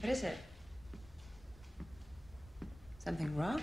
What is it? Something wrong?